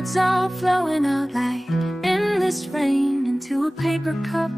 words all flowing out like endless rain into a paper cup.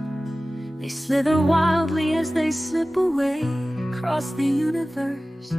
They slither wildly as they slip away across the universe.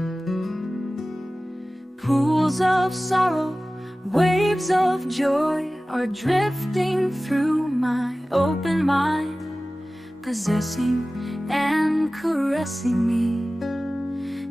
Pools of sorrow, waves of joy are drifting through my open mind, possessing and caressing me.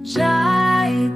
Jai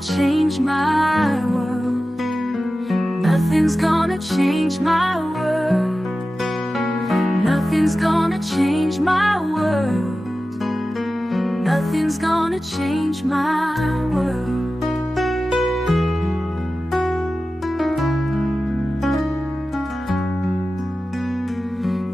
change my world. Nothing's gonna change my world. Nothing's gonna change my world. Nothing's gonna change my world.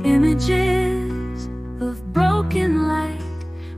images of broken light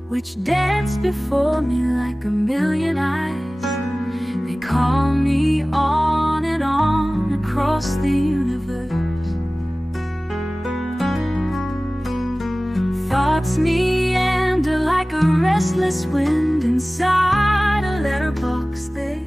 which dance before me like a million eyes call me on and on across the universe. Thoughts meander like a restless wind inside a letterbox. They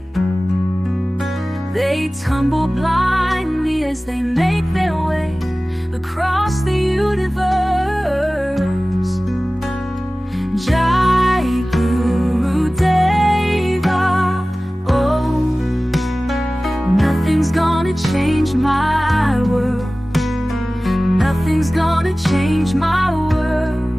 they tumble blind.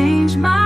change my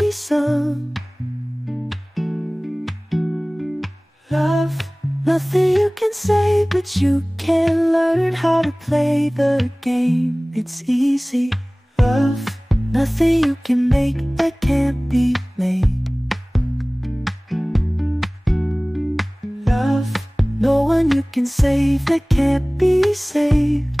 you can save that can't be saved.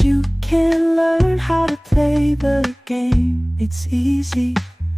You can learn how to play the game. It's easy.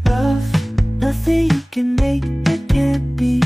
Love, nothing you can make that can't be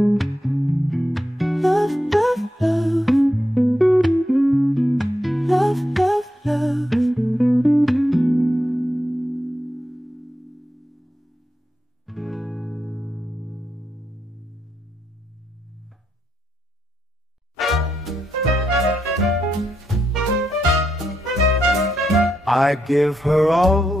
give her all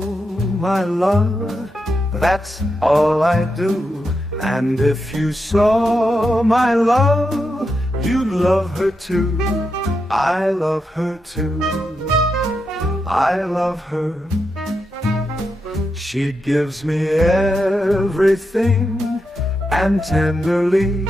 my love, that's all I do. And if you saw my love, you'd love her too. I love her too. I love her. She gives me everything, and tenderly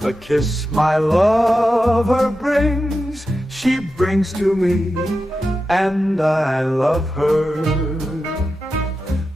the kiss my lover brings, she brings to me, and I love her.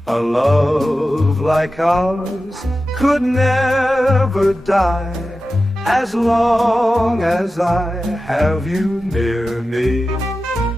A love like ours could never die as long as I have you near me.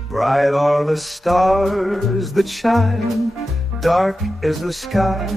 Bright are the stars that shine, dark is the sky.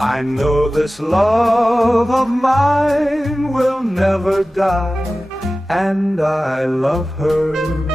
I know this love of mine will never die, and I love her.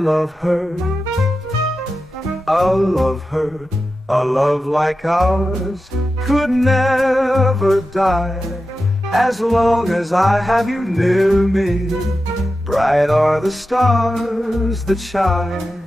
Love her. I love her. A love like ours could never die as long as I have you near me. Bright are the stars that shine,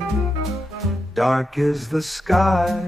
dark is the sky.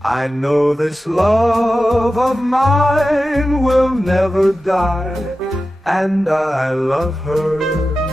I know this love of mine will never die, and I love her.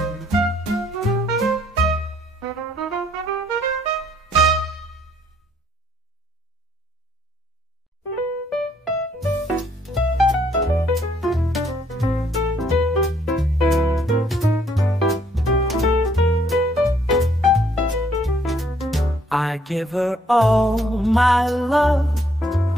Give her all my love,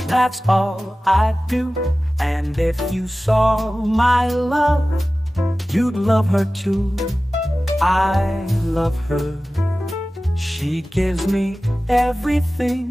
that's all I do. And if you saw my love, you'd love her too. I love her. She gives me everything,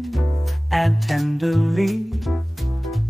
and tenderly,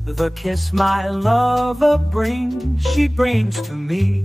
the kiss my lover brings, she brings to me.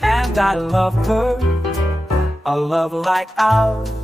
And I love her, a love like ours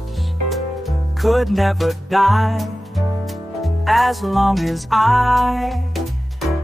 could never die as long as I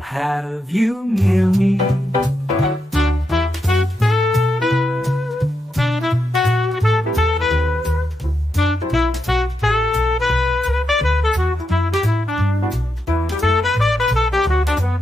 have you near me.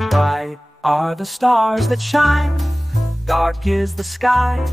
Bright are the stars that shine, dark is the sky.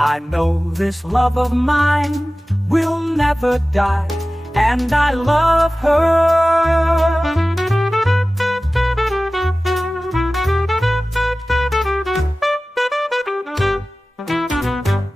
I know this love of mine will never die, and I love her.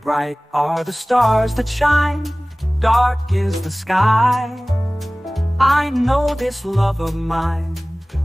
Bright are the stars that shine, dark is the sky. I know this love of mine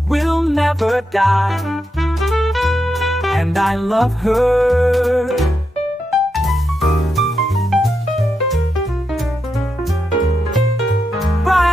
will never die, and I love her.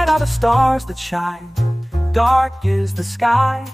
Are the stars that shine, dark is the sky.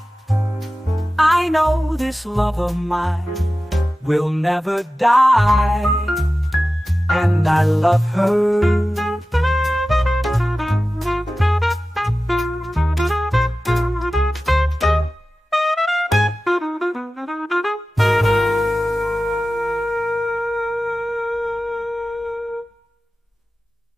I know this love of mine will never die, and I love her.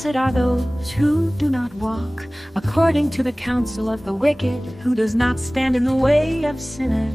Blessed are those who do not walk according to the counsel of the wicked, who does not stand in the way of sinners,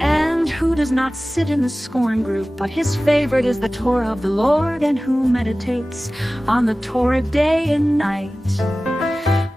and who does not sit in the scorn group, but his favorite is the Torah of the Lord, and who meditates on the Torah day and night.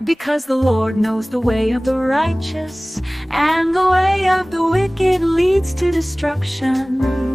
Because the Lord knows the way of the righteous, and the way of the wicked leads to destruction.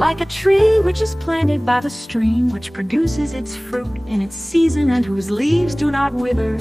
Like a tree which is planted by the stream, which produces its fruit in its season, and whose leaves do not wither.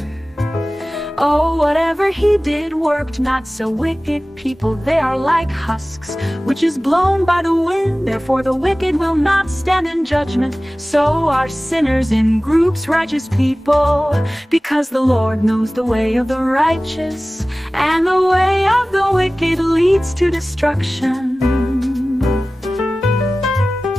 Oh, whatever he did worked not so wicked people, they are like husks, which is blown by the wind. Therefore, the wicked will not stand in judgment. So are sinners in groups, righteous people, because the Lord knows the way of the righteous, and the way of the wicked leads to destruction.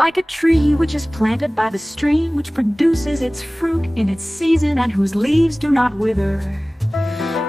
Like a tree which is planted by the stream, which produces its fruit in its season, and whose leaves do not wither.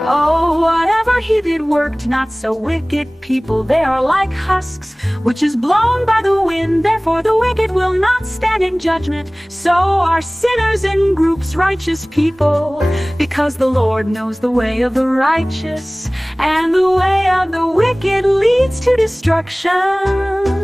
Oh, whatever he did worked not so wicked people, they are like husks, which is blown by the wind. Therefore, the wicked will not stand in judgment. So are sinners in groups, righteous people, because the Lord knows the way of the righteous, and the way of the wicked leads to destruction.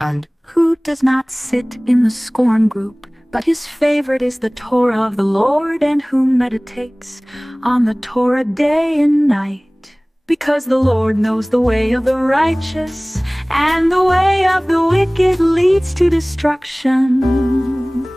And who does not sit in the scorn group, but his favorite is the Torah of the Lord, and who meditates on the Torah day and night. Because the Lord knows the way of the righteous, and the way of the wicked leads to destruction.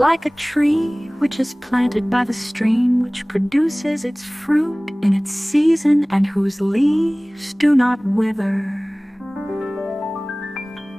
Like a tree which is planted by the stream, which produces its fruit in its season, and whose leaves do not wither.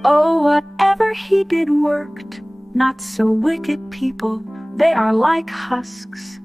Oh, whatever he did worked, not so wicked people, they are like husks,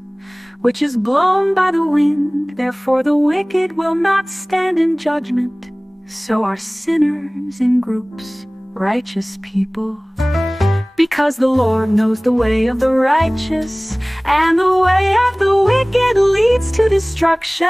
which is blown by the wind. Therefore, the wicked will not stand in judgment. So are sinners in groups, righteous people. Because the Lord knows the way of the righteous, and the way of the wicked leads to destruction.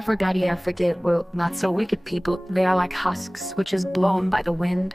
Aphrodite I forget, well, not so wicked people, they are like husks, which is blown by the wind.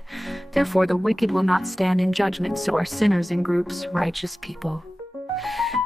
Therefore the wicked will not stand in judgment, so are sinners in groups, righteous people.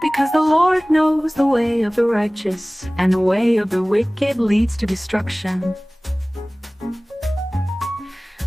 Because the Lord knows the way of the righteous, and the way of the wicked leads to destruction.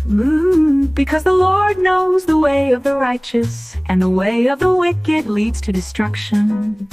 Mm, because the Lord knows the way of the righteous, and the way of the wicked leads to destruction.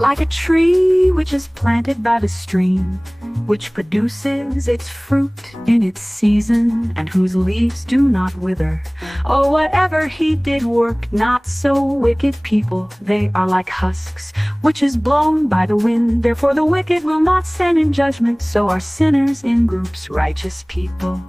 Like a tree which is planted by the stream, which produces its fruit in its season, and whose leaves do not wither. Oh, whatever he did work, not so wicked people, they are like husks, which is blown by the wind. Therefore the wicked will not stand in judgment, so are sinners in groups, righteous people.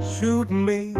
Shoot me,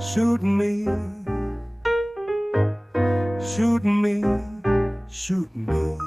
shoot me, shoot me, shoot me.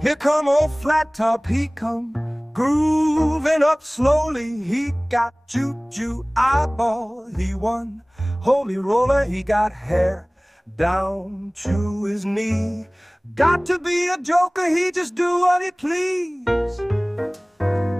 Here come old flat top, he come Grooving up slowly, he got juju eyeball. He won holy roller, he got hair down to his knee. Got to be a joker, he just do what he please.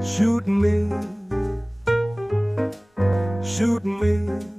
Shoot me, shoot me,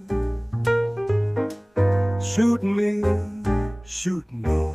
shoot me, shoot me.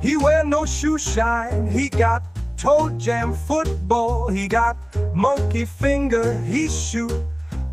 He wear no shoe shine, he got toe jam football, he got monkey finger, he shoot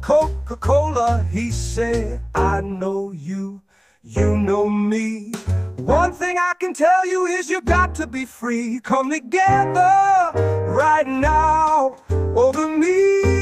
Coca-Cola, he said, I know you, you know me. One thing I can tell you is you got to be free. Come together right now over me.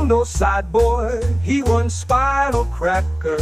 Oh no sideboard, he won Spinal Cracker.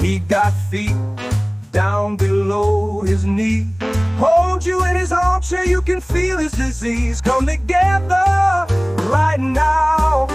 He got feet down below his knee. Hold you in his armchair, you can feel his disease. Come together right now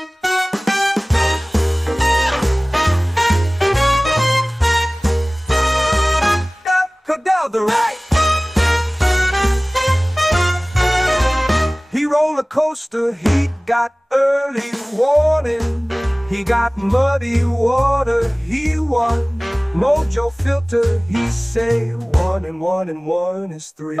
got early warning. He got muddy water, he won. Mojo filter, he say one and one and one is three.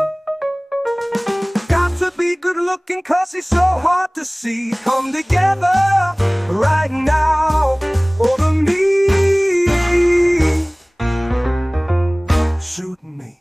Got to be good looking cause he's so hard to see. Come together right now over me. Shoot me.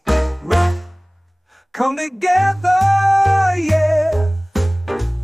Come together, yeah.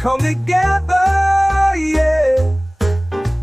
Come together, yeah.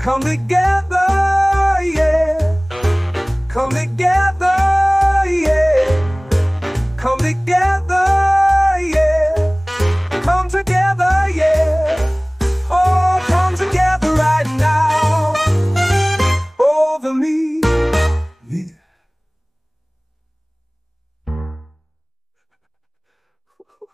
Come together, yeah. Come together,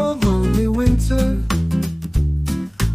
cold, lonely winter.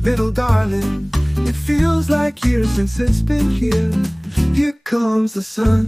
Little darling, it feels like years since it's been here. Here comes the sun.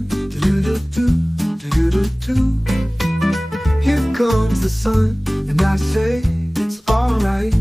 Here comes the sun, and I say it's alright.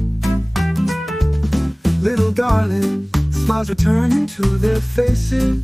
Little darling, smiles returning to their faces.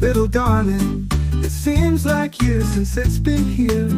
Little darling, it seems like years since it's been here.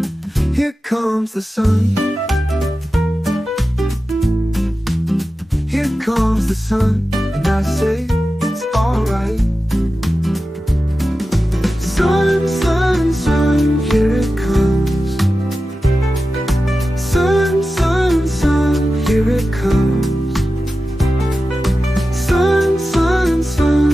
Here comes the sun. Comes the sun, and I say it's alright. Sun, sun,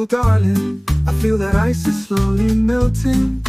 Little darling, I feel that ice is slowly melting.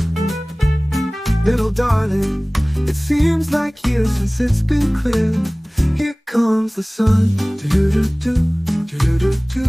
Little darling, it seems like years since it's been clear. Here comes the sun, do do do do do do.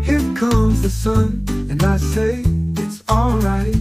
Here comes the sun, and I say it's alright.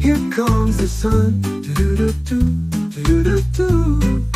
Here comes the sun, do do do do do do.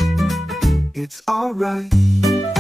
It's alright.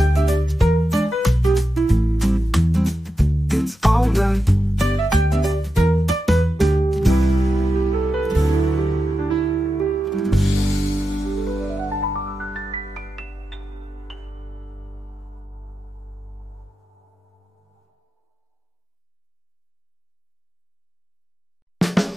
It's alright.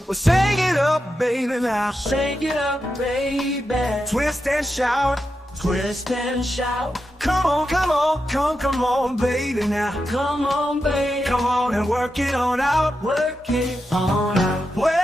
Well, shake it up, baby, now. Shake it up, baby. Twist and shout. Twist and shout. Come on, come on, come, come on, baby, now. Come on, baby. Come on and work it on out. Work it on out. Well,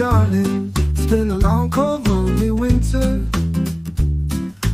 darling, it's been a long, cold, lonely winter.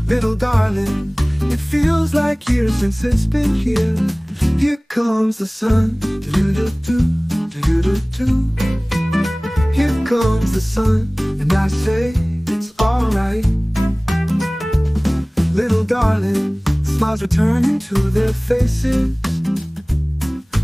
Little darling, it feels like years since it's been here. Here comes the sun. Here comes the sun, and I say it's alright. Little darling, smiles returning to their faces.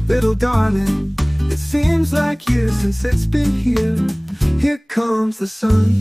Little darling, it seems like years since it's been here. Here comes the sun.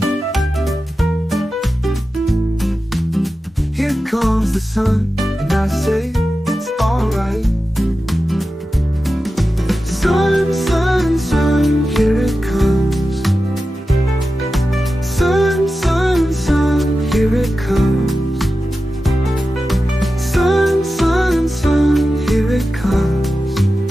Here comes the sun, and I say it's alright.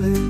Darling,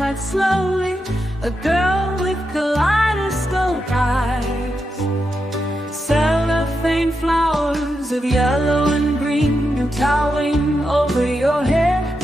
quite slowly. A girl with kaleidoscope eyes. Cellophane flowers of yellow and green towering over your head.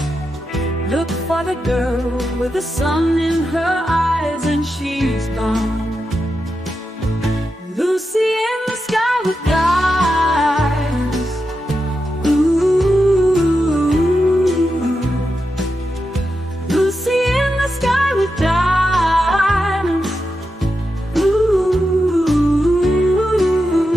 Look for the girl with the sun in her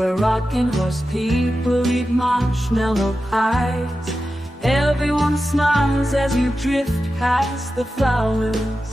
where rocking horse people eat marshmallow pies. Everyone smiles as you drift past the flowers.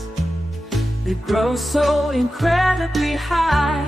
They grow so incredibly high.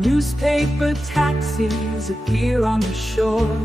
Newspaper taxis appear on the shore,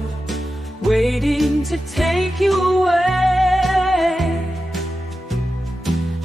waiting to take you away.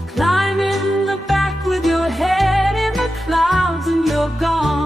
Climb in the back with your head in the clouds and you're gone.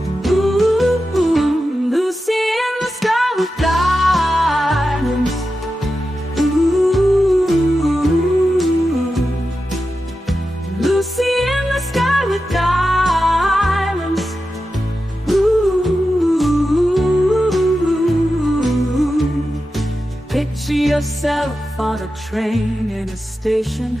Yourself on a train in a station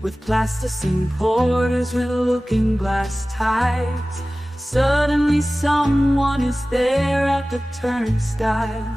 with plasticine porters with looking glass ties. Suddenly, someone is there at the turnstile.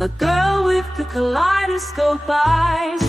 A girl with the kaleidoscope eyes,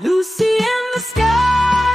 Lucy in the sky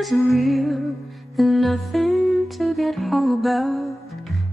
is real and nothing to get home about.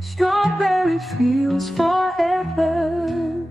Strawberry fields forever.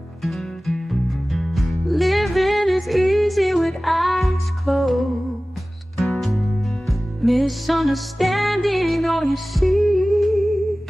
Living is easy with eyes closed. Misunderstanding all you see.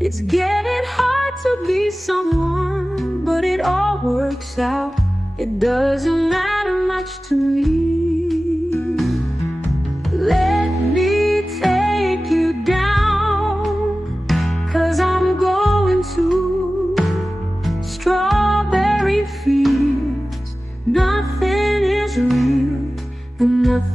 It's getting hard to be someone, but it all works out. It doesn't matter much to me.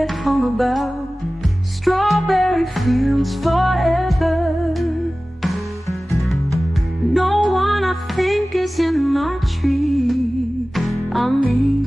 Get hung about strawberry fields forever. No one I think is in my tree. I mean,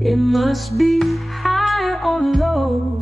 it must be high or low.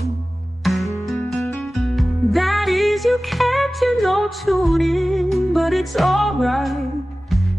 That is, you can't, you know, tune in, but it's alright.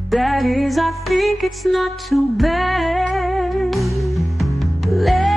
That is, I think it's not too bad. Let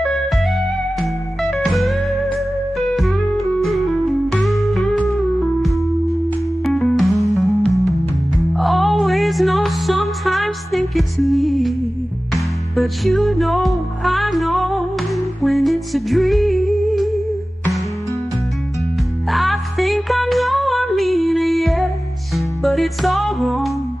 it's all wrong.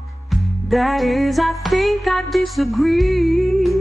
That is, I think I disagree.